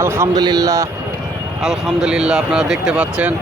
আলহামদুলিল্লাহ আলহামদুলিল্লাহ আপনারা দেখতে পাচ্ছেন।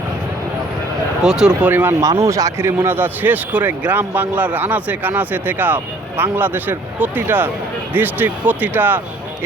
প্রচুর পরিমাণ মানুষ আখিরি মোনাজাত শেষ করে গ্রাম বাংলার আনাচে কানাচে থেকে বাংলাদেশের প্রতিটা ডিস্ট্রিক্ট প্রতিটা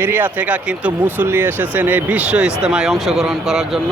এরিয়া থেকে কিন্তু মুসল্লি এসেছেন এই বিশ্ব ইজতেমায় অংশগ্রহণ করার জন্য।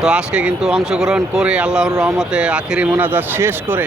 তো আজকে কিন্তু অংশগ্রহণ করে আল্লাহর রহমতে আখিরি মোনাজাত শেষ করে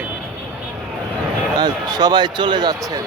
সবাই চলে যাচ্ছেন।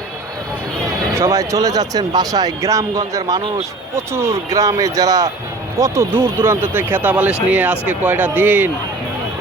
সবাই চলে যাচ্ছেন বাসায়। গ্রামগঞ্জের মানুষ, প্রচুর গ্রামে যারা কত দূর দূরান্ততে খেতাবালিশ নিয়ে আজকে কয়টা দিন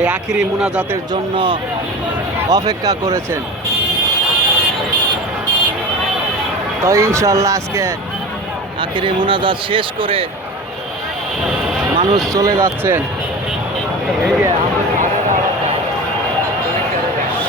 এই আখিরি মুনাজাতের জন্য অপেক্ষা করেছেন। তো ইনশাল্লাহ আজকে আখিরি মুনাজাত শেষ করে মানুষ চলে যাচ্ছেন।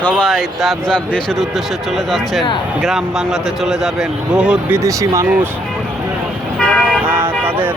সবাই তার যার দেশের উদ্দেশ্যে চলে যাচ্ছেন, গ্রাম বাংলাতে চলে যাবেন, বহুত বিদেশি মানুষ। তাদের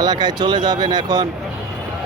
এলাকায় চলে যাবেন এখন।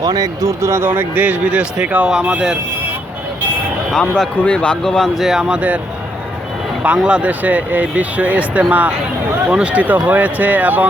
অনেক দূর দূরান্ত, অনেক দেশ বিদেশ থেকেও আমাদের, আমরা খুবই ভাগ্যবান যে আমাদের বাংলাদেশে এই বিশ্ব ইজতেমা অনুষ্ঠিত হয়েছে এবং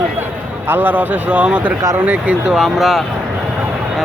আল্লাহর অশেষ রহমতের কারণে কিন্তু আমরা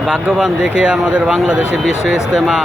ভাগ্যবান দেখে আমাদের বাংলাদেশে বিশ্ব ইজতেমা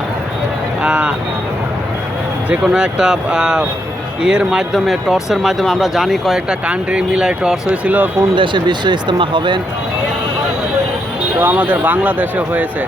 যে কোনো একটা ইয়ের মাধ্যমে, টর্চের মাধ্যমে আমরা জানি কয়েকটা কান্ট্রি মিলায় টর্চ হয়েছিল, কোন দেশে বিশ্ব ইজতেমা হবেন তো আমাদের বাংলাদেশে হয়েছে।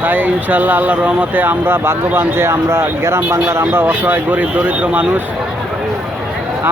তাই ইনশাল্লাহ আল্লাহর রহমতে আমরা ভাগ্যবান যে আমরা গ্রাম বাংলার আমরা অসহায়, গরিব, দরিদ্র মানুষ,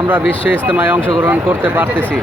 আমরা বিশ্ব ইজতেমায় অংশগ্রহণ করতে পারতেছি।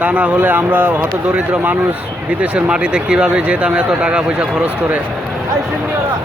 তা না হলে আমরা হত দরিদ্র মানুষ বিদেশের মাটিতে কীভাবে যেতাম এত টাকা পয়সা খরচ করে?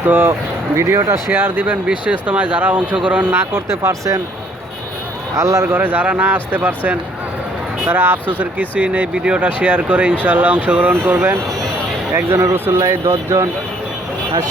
তো ভিডিওটা শেয়ার দিবেন বিশ্ব ইজতেমায় যারা অংশগ্রহণ না করতে পারছেন, আল্লাহর ঘরে যারা না আসতে পারছেন, তারা আফসোসের কিছুই নেই, ভিডিওটা শেয়ার করে ইনশাল্লাহ অংশগ্রহণ করবেন। একজনের রসুল্লাহ দশজন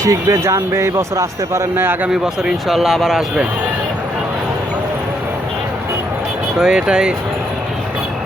শিখবে, জানবে, এই বছর আসতে পারেন না আগামী বছর ইনশাল্লাহ আবার আসবেন। তো এটাই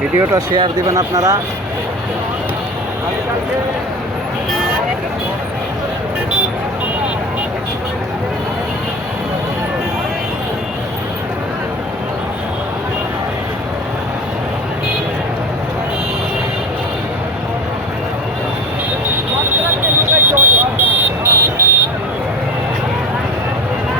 ভিডিওটা শেয়ার দিবেন আপনারা।